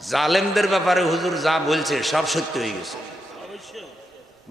জালেমদের ব্যাপারে হুজুর যা বলছে সব সত্য হয়ে গেছে।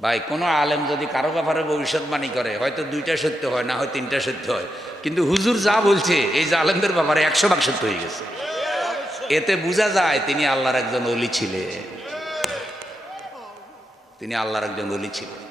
ভাই, কোনো আলেম যদি কারও ব্যাপারে ভবিষ্যৎবাণী করে, হয়তো দুইটা সত্য হয়, না হয় তিনটা সত্য হয়। কিন্তু হুজুর যা বলছে, এই জালেমদের ব্যাপারে একশো ভাগ সত্য হয়ে গেছে। এতে বোঝা যায় তিনি আল্লাহর একজন অলি ছিলেন। তিনি আল্লাহর একজন অলি ছিলেন।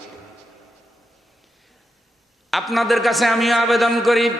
আপনাদের কাছে আমি আবেদন করি,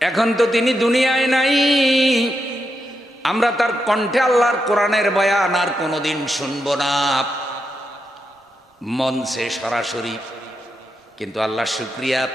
এখন তো তিনি দুনিয়ায় নাই। আমরা তার কণ্ঠে আল্লাহর কোরআনের বয়ান আর কোনোদিন শুনব না। মঞ্চে সরাসরি। কিন্তু আল্লাহ শুক্রিয়া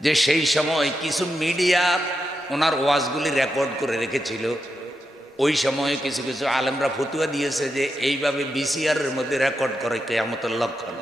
যে সেই সময় কিছু মিডিয়া ওনার ওয়াজগুলি রেকর্ড করে রেখেছিল। ওই সময়ে কিছু কিছু আলেমরা ফতুয়া দিয়েছে যে এইভাবে বিসিআরের মধ্যে রেকর্ড করে কেয়ামতের লক্ষণ।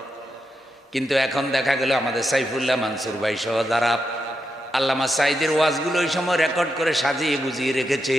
কিন্তু এখন দেখা গেল আমাদের সাইফুল্লাহ মানসুর ভাই সহ যারা আল্লামা সাইদের ওয়াজগুলো ওই সময় রেকর্ড করে সাজিয়ে গুজিয়ে রেখেছে।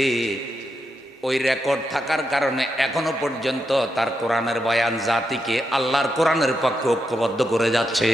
ওই রেকর্ড থাকার কারণে এখনও পর্যন্ত তার কোরআনের বয়ান জাতিকে আল্লাহর কোরআনের পক্ষে ঐক্যবদ্ধ করে যাচ্ছে।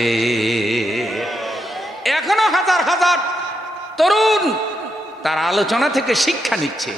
এখনও হাজার হাজার তরুণ তার আলোচনা থেকে শিক্ষা নিচ্ছে।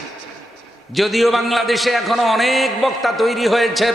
যদিও বাংলাদেশে এখনও অনেক বক্তা তৈরি হয়েছে,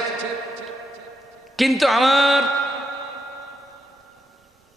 কিন্তু আমার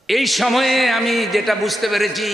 এই সময়ে আমি যেটা বুঝতে পেরেছি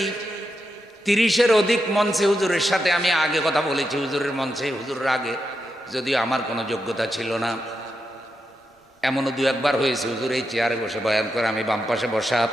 তিরিশের অধিক মঞ্চে হুজুরের সাথে আমি আগে কথা বলেছি, হুজুরের মঞ্চে, হুজুরের আগে। যদিও আমার কোনো যোগ্যতা ছিল না। এমনও দু একবার হয়েছে, হুজুর এই চেয়ারে বসে বয়ান করে, আমি বাম পাশে বসা।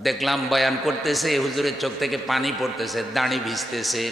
দেখলাম বয়ান করতেছে, হুজুরের চোখ থেকে পানি পড়তেছে, দাঁড়ি ভিজতেছে।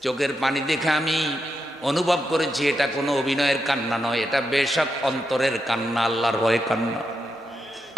চোখের পানি দেখে আমি অনুভব করেছি, এটা কোনো অভিনয়ের কান্না নয়, এটা বেশক অন্তরের কান্না, আল্লাহর ভয়ে কান্না।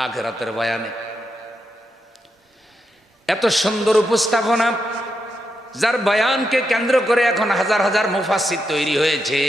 আখেরাতের বয়ানে এত সুন্দর উপস্থাপনা, যার বয়ানকে কেন্দ্র করে এখন হাজার হাজার মুফাসিদ তৈরি হয়েছে।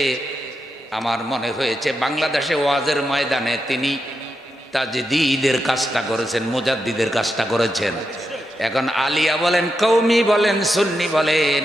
আমার মনে হয়েছে বাংলাদেশে ওয়াজের ময়দানে তিনি তাজদিদের কাজটা করেছেন, মুজাদ্দিদের কাজটা করেছেন। এখন আলিয়া বলেন কৌমি বলেন, সুন্নি বলেন,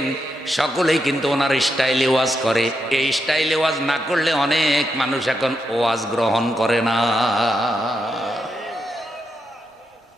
সকলেই কিন্তু ওনার স্টাইলে ওয়াজ করে। এই স্টাইলে ওয়াজ না করলে অনেক মানুষ এখন ওয়াজ গ্রহণ করে না।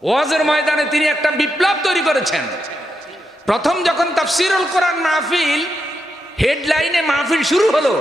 ওয়াজের ময়দানে তিনি একটা বিপ্লব তৈরি করেছেন। প্রথম যখন তাফসিরুল কোরআন মাহফিল হেডলাইনে মাহফিল শুরু হলো,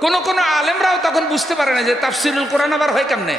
কোন কোন আলেমরাও তখন বুঝতে পারে না যে তাফসিরুল কোরআন আবার হয় কেমনে।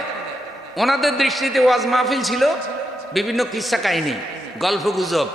ওনাদের দৃষ্টিতে ওয়াজ মাহফিল ছিল বিভিন্ন কিস্সা কাহিনী, গল্প গুজব।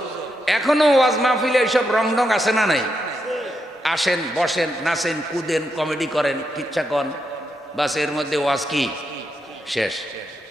এখনও ওয়াজ মাহফিলে এইসব রং রং আছে না নাই। আসেন, বসেন, নাচেন, কুদেন, কমেডি করেন, কিচ্ছা কন। বাসের মধ্যে ওয়াজ কি? শেষ।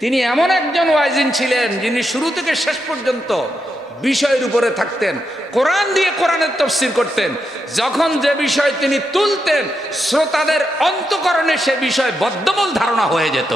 তিনি এমন একজন ওয়াইজিন ছিলেন যিনি শুরু থেকে শেষ পর্যন্ত বিষয়ের উপরে থাকতেন। কোরআন দিয়ে কোরআনের তফসির করতেন। যখন যে বিষয় তিনি তুলতেন, শ্রোতাদের অন্তকরণে সে বিষয় বদ্ধমূল ধারণা হয়ে যেত।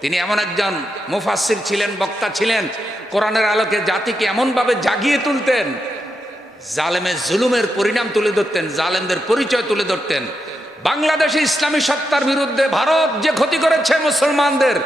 তিনি এমন একজন মুফাসির ছিলেন, বক্তা ছিলেন। কোরআনের আলোকে জাতিকে এমনভাবে জাগিয়ে তুলতেন জালেমের জুলুমের পরিণাম তুলে ধরতেন, জালেমদের পরিচয় তুলে ধরতেন। বাংলাদেশে ইসলামী সত্তার বিরুদ্ধে ভারত যে ক্ষতি করেছে মুসলমানদের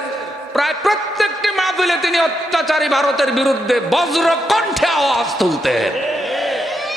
প্রায় প্রত্যেকটি মাহফিলে তিনি অত্যাচারী ভারতের বিরুদ্ধে বজ্র কণ্ঠে আওয়াজ তুলতেন।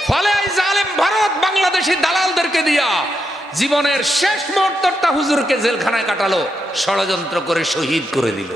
ফলে জালেম ভারত বাংলাদেশি দালালদেরকে দিয়া জীবনের শেষ মুহূর্তটা হুজুরকে জেলখানায় কাটালো, ষড়যন্ত্র করে শহীদ করে দিল।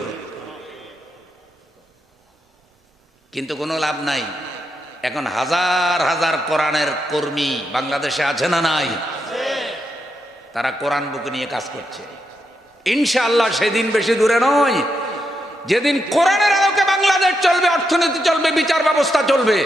কিন্তু কোনো লাভ নাই। এখন হাজার হাজার কোরআনের কর্মী বাংলাদেশে আছে না নাই? তারা কোরআন বুক নিয়ে কাজ করছে। ইনশাআল্লাহ সেদিন বেশি দূরে নয়। যেদিন কোরআনের আলোকে বাংলাদেশ চলবে, অর্থনীতি চলবে, বিচার ব্যবস্থা চলবে,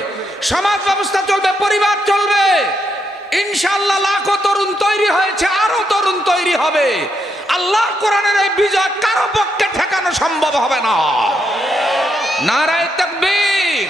সমাজ ব্যবস্থা চলবে, পরিবার চলবে, ইনশাআল্লাহ লাখো তরুণ তৈরি হয়েছে, আরও তরুণ তৈরি হবে। আল্লাহ কোরআনের এই বিজয় কারও পক্ষে ঠেকানো সম্ভব হবে না। নারায় তাকবীর।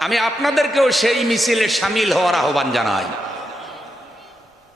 আমি আপনাদেরকেও সেই মিছিলে সামিল হওয়ার আহ্বান জানাই।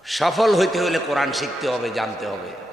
সফল হইতে হলে কোরআন শিখতে হবে, জানতে হবে।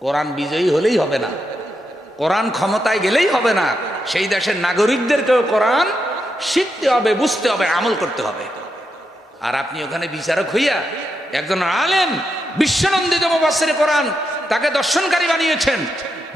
কোরআন বিজয়ী হলেই হবে না। কোরআন ক্ষমতায় গেলেই হবে না। সেই দেশের নাগরিকদেরকেও কোরআন শিখতে হবে, বুঝতে হবে, আমল করতে হবে। আর আপনি ওখানে বিচারক হইয়া একজন আলেম, বিশ্বনন্দিত মুবাসির কোরআন, তাকে দর্শনকারী বানিয়েছেন,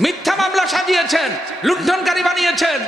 মিথ্যা মামলা সাজিয়েছেন, লুণ্ঠনকারী বানিয়েছেন।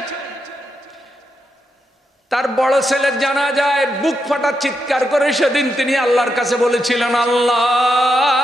তার বড় ছেলের জানা যায় বুক ফাটা চিৎকার করে সেদিন তিনি আল্লাহর কাছে বলেছিলেন, আল্লাহ!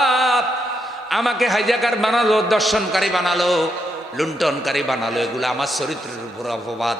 আমাকে হাইজাকার বানালো, দর্শনকারী বানালো, লুণ্ঠনকারী বানালো, এগুলো আমার চরিত্রের উপর অপবাদ।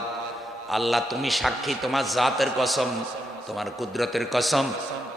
আল্লাহ, তুমি সাক্ষী, তোমার জাতের কসম, তোমার কুদরতের কসম।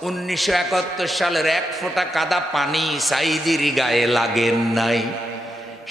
উনিশশো একাত্তর সালের এক ফোঁটা কাদা পানি সাইদির গায়ে লাগেন নাই।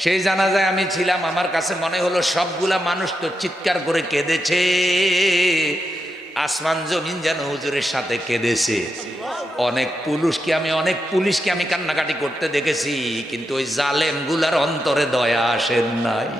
সেই জানাজায় আমি ছিলাম, আমার কাছে মনে হলো সবগুলা মানুষ তো চিৎকার করে কেঁদেছে। আসমান জমিন যেন হুজুরের সাথে কেঁদেছে। অনেক পুলিশকে আমি, অনেক পুলিশকে আমি কান্নাকাটি করতে দেখেছি, কিন্তু ওই জালেমগুলার অন্তরে দয়া আসেন নাই।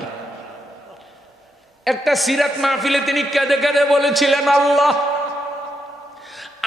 একটা সিরাত মাহফিলে তিনি কেঁদে কেঁদে বলেছিলেন, আল্লাহ,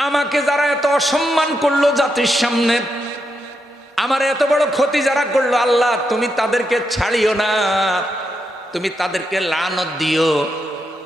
আমাকে যারা এত অসম্মান করল জাতির সামনে, আমার এত বড় ক্ষতি যারা করল, আল্লাহ, তুমি তাদেরকে ছাড়িও না, তুমি তাদেরকে লানত দিও,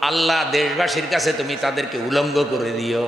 আল্লাহ, দেশবাসীর কাছে তুমি তাদেরকে উলঙ্গ করে দিও।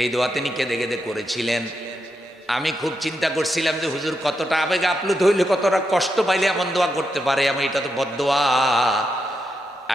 এই দোয়া তিনি কেঁদে কেঁদে করেছিলেন। আমি খুব চিন্তা করছিলাম যে হুজুর কতটা আবেগ আপ্লুত হইলে, কতটা কষ্ট পাইলে এমন দোয়া করতে পারে। আমি এটা তো বদোয়া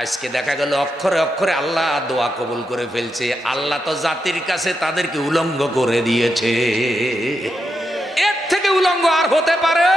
আজকে দেখা গেল অক্ষরে অক্ষরে আল্লাহ দোয়া কবুল করে ফেলছে। আল্লাহ তো জাতির কাছে তাদেরকে উলঙ্গ করে দিয়েছে। এর থেকে উলঙ্গ আর হতে পারে?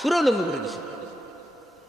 পুরো উলঙ্গ করে দিয়েছে